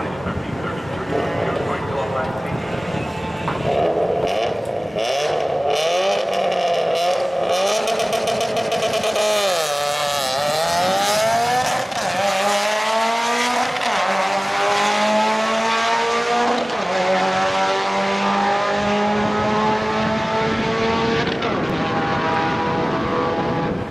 2013.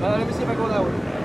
Uh, let me see if I go that way.